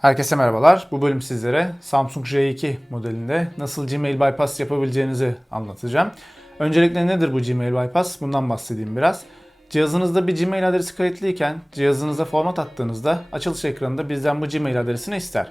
Herkese merhabalar. Bu bölüm sizlere Samsung J2 modelinde nasıl Gmail bypass yapabileceğinizi anlatacağım. Öncelikle nedir bu Gmail bypass? Bundan bahsedeyim biraz. Cihazınızda bir Gmail adresi kayıtlıyken cihazınıza format attığınızda açılış ekranında bizden bu Gmail adresini ister.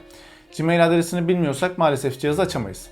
Gmail adresini bilmiyorsak maalesef cihazı açamayız.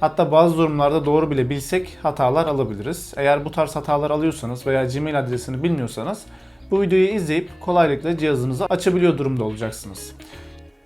Hatta bazı durumlarda doğru bile bilsek hatalar alabiliriz. Eğer bu tarz hatalar alıyorsanız veya Gmail adresini bilmiyorsanız bu videoyu izleyip kolaylıkla cihazınızı açabiliyor durumda olacaksınız.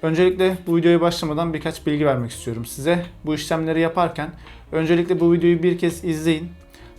Öncelikle bu videoya başlamadan birkaç bilgi vermek istiyorum size. Bu işlemleri yaparken öncelikle bu videoyu bir kez izleyin.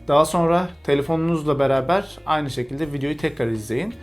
Daha sonra telefonunuzla beraber aynı şekilde videoyu tekrar izleyin.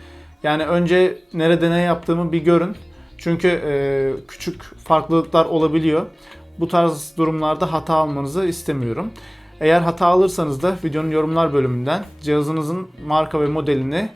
Yani önce nerede ne yaptığımı bir görün. Çünkü e, küçük farklılıklar olabiliyor. Bu tarz durumlarda hata almanızı istemiyorum. Eğer hata alırsanız da videonun yorumlar bölümünden cihazınızın marka ve modelini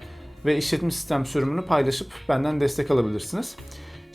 ve işletim sistem sürümünü paylaşıp benden destek alabilirsiniz.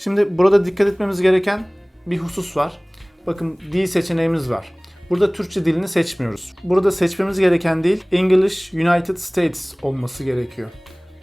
Şimdi burada dikkat etmemiz gereken bir husus var. Bakın dil seçeneğimiz var. Burada Türkçe dilini seçmiyoruz. Burada seçmemiz gereken dil English United States olması gerekiyor.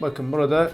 Bakın burada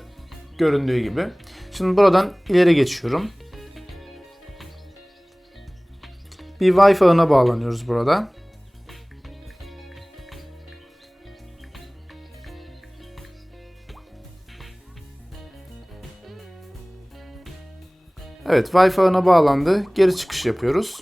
göründüğü gibi. Şimdi buradan ileri geçiyorum. Bir Wi-Fi bağlanıyoruz burada. Evet Wi-Fi ağına bağlandı. Geri çıkış yapıyoruz.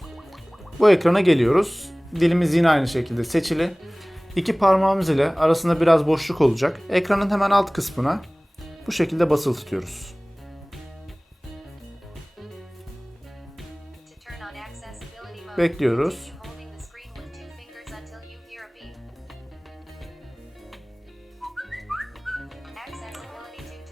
Bu ekrana geliyoruz. Dilimiz yine aynı şekilde seçili. İki parmağımız ile arasında biraz boşluk olacak. Ekranın hemen alt kısmına bu şekilde basılı tutuyoruz. Bekliyoruz.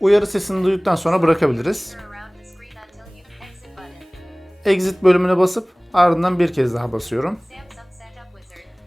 Uyarı sesini duyduktan sonra bırakabiliriz. Exit bölümüne basıp ardından bir kez daha basıyorum.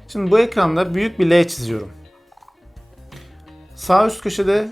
Şimdi bu ekranda büyük bir L çiziyorum. Sağ üst köşede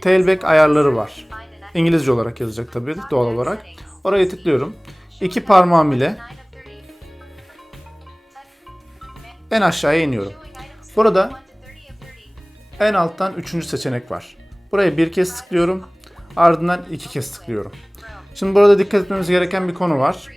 tailback ayarları var. İngilizce olarak yazacak tabii doğal olarak. Oraya tıklıyorum. İki parmağım ile 9 of 30. en aşağıya iniyorum. Burada 1 to 30 of 30. en alttan üçüncü seçenek var. Buraya bir kez tıklıyorum. Ardından iki kez tıklıyorum. Şimdi burada dikkat etmemiz gereken bir konu var.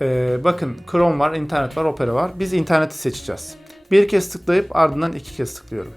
Ee, bakın Chrome var, internet var, Opera var. Biz interneti seçeceğiz. Bir kez tıklayıp ardından iki kez tıklıyorum.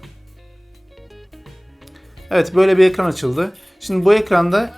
Evet böyle bir ekran açıldı. Şimdi bu ekranda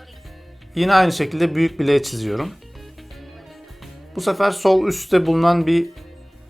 yine aynı şekilde büyük bir L çiziyorum. Bu sefer sol üstte bulunan bir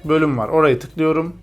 bölüm var. Orayı tıklıyorum.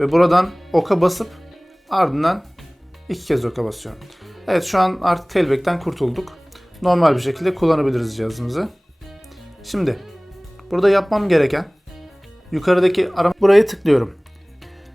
Ve buradan oka basıp ardından iki kez oka basıyorum. Evet şu an artık tailback'ten kurtulduk. Normal bir şekilde kullanabiliriz cihazımızı. Şimdi burada yapmam gereken yukarıdaki arama buraya tıklıyorum.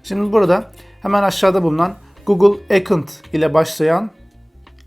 Şimdi burada hemen aşağıda bulunan Google Account ile başlayan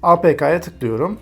APK'ya tıklıyorum.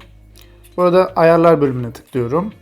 Burada ayarlar bölümüne tıklıyorum.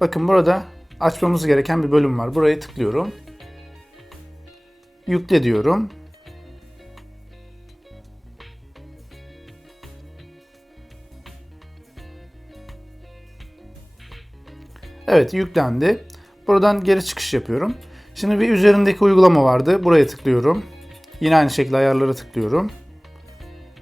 Bakın burada açmamız gereken bir bölüm var. Buraya tıklıyorum. Yükle diyorum. Evet yüklendi. Buradan geri çıkış yapıyorum. Şimdi bir üzerindeki uygulama vardı. Buraya tıklıyorum. Yine aynı şekilde ayarlara tıklıyorum.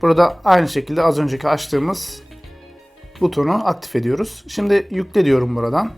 Burada aynı şekilde az önceki açtığımız butonu aktif ediyoruz. Şimdi yükle diyorum buradan.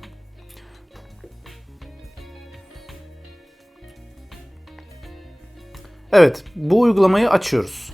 Evet, bu uygulamayı açıyoruz.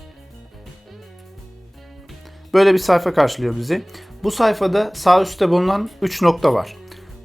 Böyle bir sayfa karşılıyor bizi. Bu sayfada sağ üstte bulunan 3 nokta var.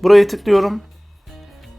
Buraya tıklıyorum.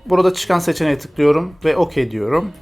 Burada çıkan seçeneğe tıklıyorum ve OK diyorum.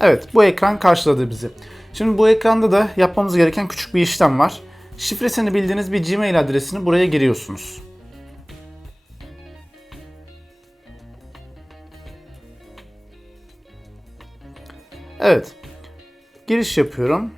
Evet, bu ekran karşıladı bizi. Şimdi bu ekranda da yapmamız gereken küçük bir işlem var. Şifresini bildiğiniz bir Gmail adresini buraya giriyorsunuz. Evet. Giriş yapıyorum.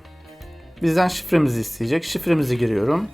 Bizden şifremizi isteyecek. Şifremizi giriyorum.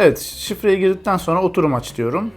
Evet, şifreyi girdikten sonra oturum aç diyorum.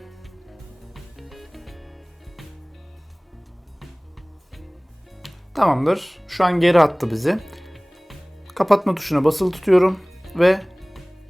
Tamamdır. Şu an geri attı bizi. Kapatma tuşuna basılı tutuyorum ve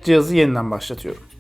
cihazı yeniden başlatıyorum.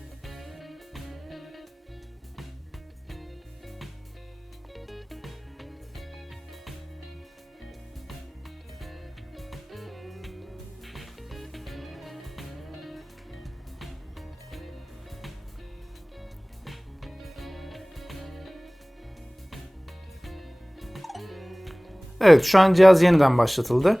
Evet şu an cihaz yeniden başlatıldı.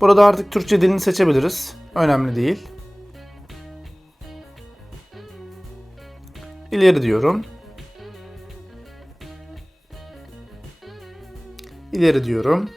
Burada artık Türkçe dilini seçebiliriz. Önemli değil. İleri diyorum. İleri diyorum.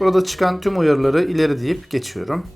Burada çıkan tüm uyarıları ileri deyip geçiyorum.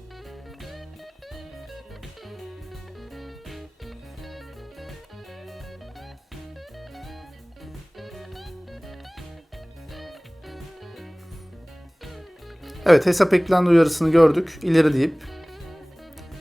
Evet hesap eklendi uyarısını gördük. İleri deyip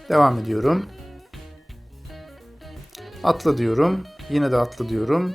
devam ediyorum. Atla diyorum. Yine de atla diyorum.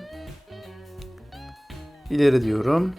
İleri diyorum.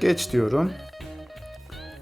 Geç diyorum.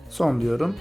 Son diyorum.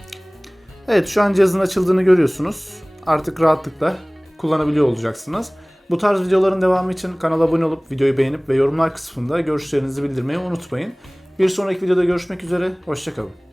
Evet şu an cihazın açıldığını görüyorsunuz. Artık rahatlıkla kullanabiliyor olacaksınız. Bu tarz videoların devamı için kanala abone olup videoyu beğenip ve yorumlar kısmında görüşlerinizi bildirmeyi unutmayın. Bir sonraki videoda görüşmek üzere, hoşçakalın.